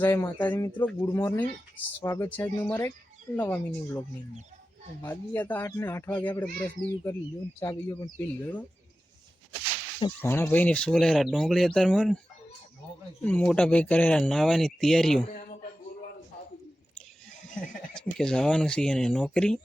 જય માતાજી મિત્રો ગુડ મોર્નિંગ. સ્વાગત છે આજનું મારે એક નવા મિની બ્લોગની અંદર. વાગી ગયા હતા આઠ ને આઠ વાગે આપણે બ્રશ બીજું કરી લીધું ચા બીજો પણ પી લીધો. ભણા ભાઈને સોલેરા ડોંગળી હતા મોર મોટા ભાઈ કરેલા નાવાની તૈયારીઓ. કે જવાનું છે એને નોકરી.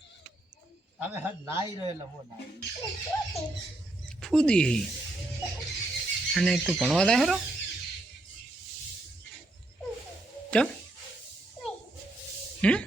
ફૂદી. અને તું ભણવા દા ખરો ચમ? હમ?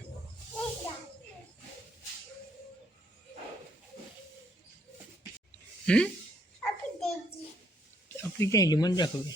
હમ? આપણી ક્યાં ગયું મને રાખો કે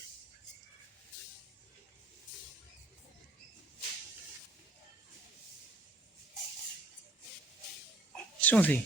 શું થઈ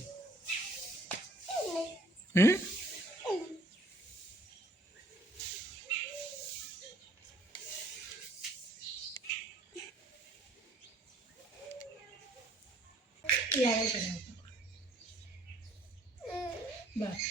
બસ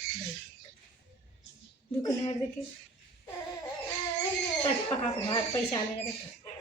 દુકાને હાર દેખે. તક પકાકો હાર પૈસા લે રે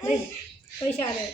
નહીં પૈસા લે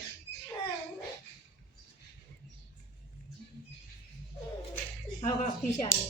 હા હા પૈસા લે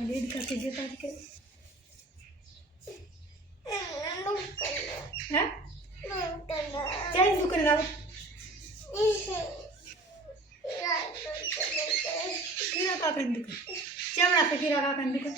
લીડ કરતી જતા કે. હા? ચાલ દુકાને કાકાની દીકરી ચમણા છે કીરા કાકાની દીકરી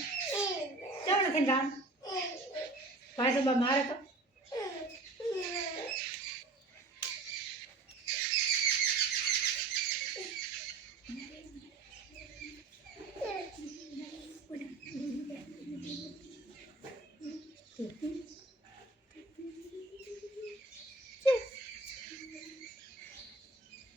ચમણા થઈને રામ ભાઈ સાહેબ મારે તો Mm-hmm.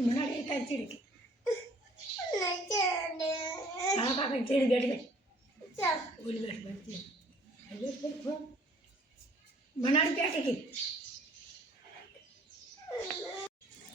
முன்னாடி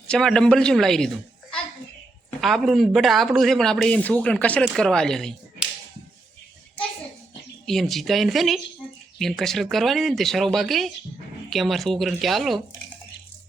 ચમાં ડંબલ ચૂમ લાવી દીધું. આપણું બેટા આપણું છે પણ આપણે એમ છોકરાને કસરત કરવા આવ્યા નહીં. એમ જીતા એને છે ને એમ કસરત કરવાની ને તે સરોબા કે અમારા છોકરાને કે હાલો.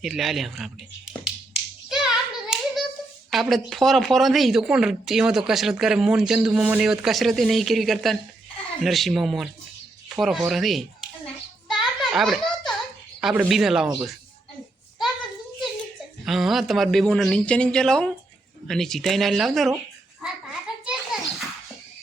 એટલે હાલ્યા આપણે. આપણે ફોરો ફોરા થઈ તો કોણ એમાં તો કસરત કરે. મોન, ચંદુ મોમન એવા કસરતે નહીં કરી કરતા નરસિંહ મોમન. ફોરો ફોરો થઈ આપણે આપણે બીને લાવવા બસ. હા હા, તમારા બેબુને નીચે નીચે લાવો અને ચિતાઈને આલી લાવતા રહો.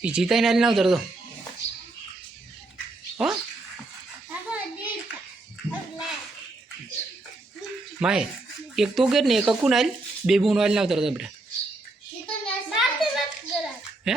એ ચિતાઈને આલી લાવતા રહો હો? માય, એક તું કે ને એક અકુન આલી બેબુનું આલી લાવતા રહો બેટા હે?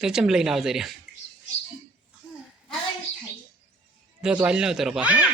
તો ચમ લઈને આવતા દો તો આલી લાવતા રહો પાછા.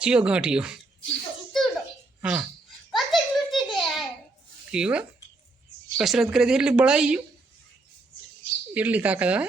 ચિયો ગાંઠિયો? હા. કેવું કસરત કરી તો એટલી બળાઈ ગયું? એટલી તાકાત આવે?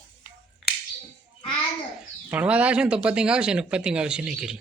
ભણવા આવશે ને તો પતંગ આવશે ને પતંગ આવશે નહીં કરી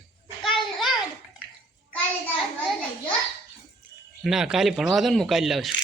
ના, કાલે ભણવા દો ને હું કાલે લાવશું.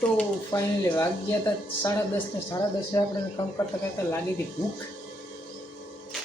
તો ફાઇનલી વાગ્યા હતા સાડા દસ ને સાડા દસે આપણે કામ કરતા કરતા લાગી હતી ભૂખ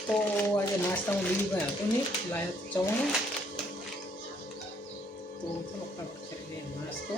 તો આજે નાસ્તામાં બીજું કંઈ હતું નહીં લાયા ચવાણું તો ચલો ફટાફટ કરી દઈએ નાસ્તો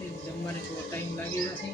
એ જમવાને થોડો ટાઈમ લાગી જશે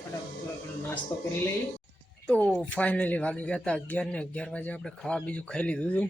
ફટાફટ થોડો ઘણો નાસ્તો કરી લઈએ તો ફાઇનલી વાગી ગયા હતા અગિયાર ને અગિયાર વાગે આપણે ખાવા બીજું ખાઈ લીધું હતું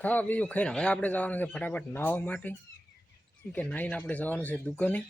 ખાવા બીજું ખાઈને હવે આપણે જવાનું છે ફટાફટ નાહવા માટે. કેમ કે નાહીને આપણે જવાનું છે દુકાને.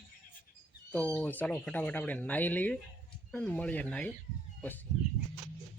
તો ચાલો ફટાફટ આપણે નાહી લઈએ અને મળીએ નાહી. પછી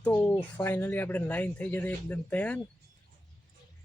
તો ફાઇનલી આપણે નાઇન થઈ જતા એકદમ તૈયાર.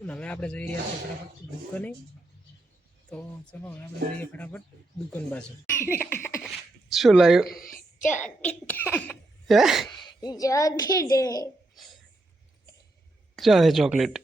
અને હવે આપણે જઈ રહ્યા છીએ ફટાફટ દુકાને. તો ચલો હવે આપણે જઈએ ફટાફટ દુકાન બાજુ શું લાવ્યું ચાલે ચોકલેટ.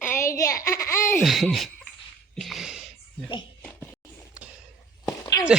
જે.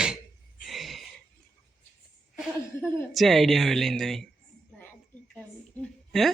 આઈડિયા હવે લઈને તમે. હે?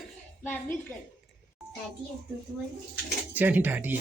ચાની ટાઢી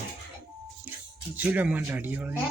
માં લે મને ટાઢી વાળી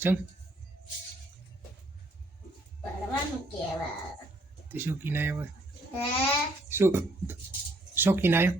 ચમ તે શું કીને આવ્યો શું? શું કીને આવ્યો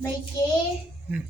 હમ. હમ.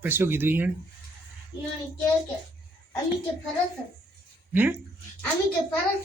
પછી શું કીધું એને અમે કે ફરસ હમ? અમે કે ફરસ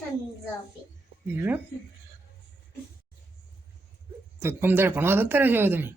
તો પમદાર ભણવા જતા રહેશો તમે?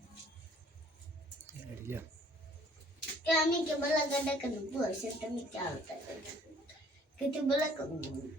કે અમે કે બલા ગડા કન બોલશે તમે કે આવતા કે તે બલા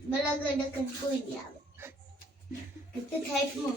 બલા ગડા કન કોઈ નહીં આવે. કે તે થાયમાં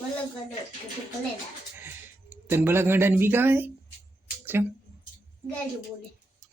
બરે બલા ગાંડા ભલે ના તને બીક આવે?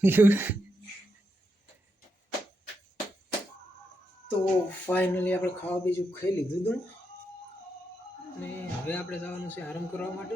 એવું? તો ફાઇનલી આપણે ખાવા બીજું ખાઈ લીધું હતું. અને હવે આપણે જવાનું છે આરામ કરવા માટે.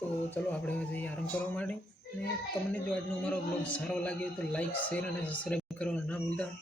તો ચલો આપણે હવે જઈએ આરામ કરવા માટે. અને તમને જો આજનો અમારો બ્લોગ સારો લાગ્યો તો લાઈક શેર અને સબસ્ક્રાઈબ કરવાનું ના ભૂલતા.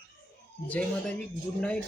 જય માતાજી ગુડ નાઇટ